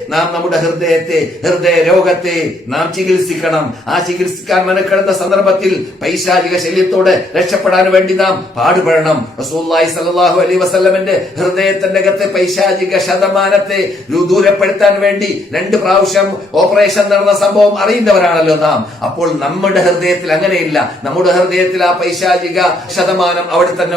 നാം നമ്മുടെ ഹൃദയത്തെ ഹൃദയ രോഗത്തെ നാം ചികിത്സിക്കണം. ആ ചികിത്സിക്കാൻ മെനക്കെടുന്ന സന്ദർഭത്തിൽ പൈശാചിക ശല്യത്തോട് രക്ഷപ്പെടാൻ വേണ്ടി നാം പാടുപെടണം. റസൂല്ലായി സലാഹു അലൈ വസ്ലമിന്റെ ഹൃദയത്തിന്റെ അകത്തെ പൈശാചിക ശതമാനത്തെ ദൂരപ്പെടുത്താൻ വേണ്ടി രണ്ട് പ്രാവശ്യം ഓപ്പറേഷൻ നടന്ന സംഭവം അറിയുന്നവരാണല്ലോ നാം. അപ്പോൾ നമ്മുടെ ഹൃദയത്തിൽ അങ്ങനെയില്ല. നമ്മുടെ ഹൃദയത്തിൽ ആ പൈശാചിക ശതമാനം അവിടെ തന്നെ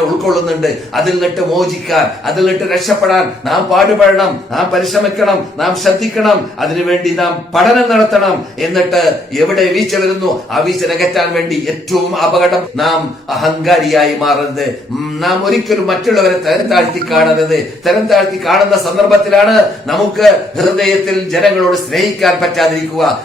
ഉൾക്കൊള്ളുന്നുണ്ട്. അതിൽ നിന്നിട്ട് മോചിക്കാൻ അതിൽ നിന്നിട്ട് രക്ഷപ്പെടാൻ നാം പാടുപെടണം നാം പരിശ്രമിക്കണം നാം ശ്രദ്ധിക്കണം. അതിനുവേണ്ടി നാം പഠനം നടത്തണം. എന്നിട്ട് എവിടെ വീഴ്ച വരുന്നു? ആ വീഴ്ച നികറ്റാൻ വേണ്ടി ഏറ്റവും അപകടം നാം അഹങ്കാരിയായി മാറരുത്. നാം ഒരിക്കലും മറ്റുള്ളവരെ തരം താഴ്ത്തി കാണരുത്. തരം താഴ്ത്തി കാണുന്ന സന്ദർഭത്തിലാണ് നമുക്ക് ഹൃദയത്തിൽ ജനങ്ങളോട് സ്നേഹിക്കാൻ പറ്റാതിരിക്കുക.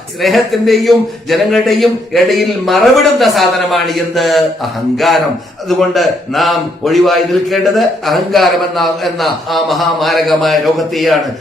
സ്നേഹത്തിന്റെയും ജനങ്ങളുടെയും ഇടയിൽ മറവിടുന്ന സാധനമാണ് എന്ത്? അഹങ്കാരം. അതുകൊണ്ട് നാം ഒഴിവായി നിൽക്കേണ്ടത് അഹങ്കാരം എന്ന എന്ന ആ മഹാമാരകമായ രോഗത്തെയാണ്.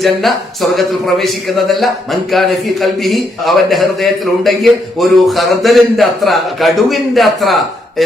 ജന്ന സ്വർഗത്തിൽ പ്രവേശിക്കുന്നതല്ല. മൻകാനഫി കൽബിഹി അവന്റെ ഹൃദയത്തിൽ ഉണ്ടെങ്കിൽ ഒരു ഹർദലിന്റെ അത്ര കടുവിന്റെ അത്ര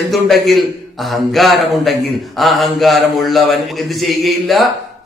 എന്തുണ്ടെങ്കിൽ അഹങ്കാരമുണ്ടെങ്കിൽ ആ അഹങ്കാരമുള്ളവൻ എന്ത് ചെയ്യുകയില്ല?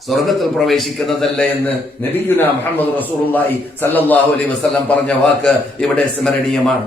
സ്വർഗത്തിൽ പ്രവേശിക്കുന്നതല്ല എന്ന് നബിയുന മുഹമ്മദ് റസൂലുള്ളാഹി സല്ലല്ലാഹു അലൈഹി വസല്ലം പറഞ്ഞ വാക്ക് ഇവിടെ സ്മരണീയമാണ്.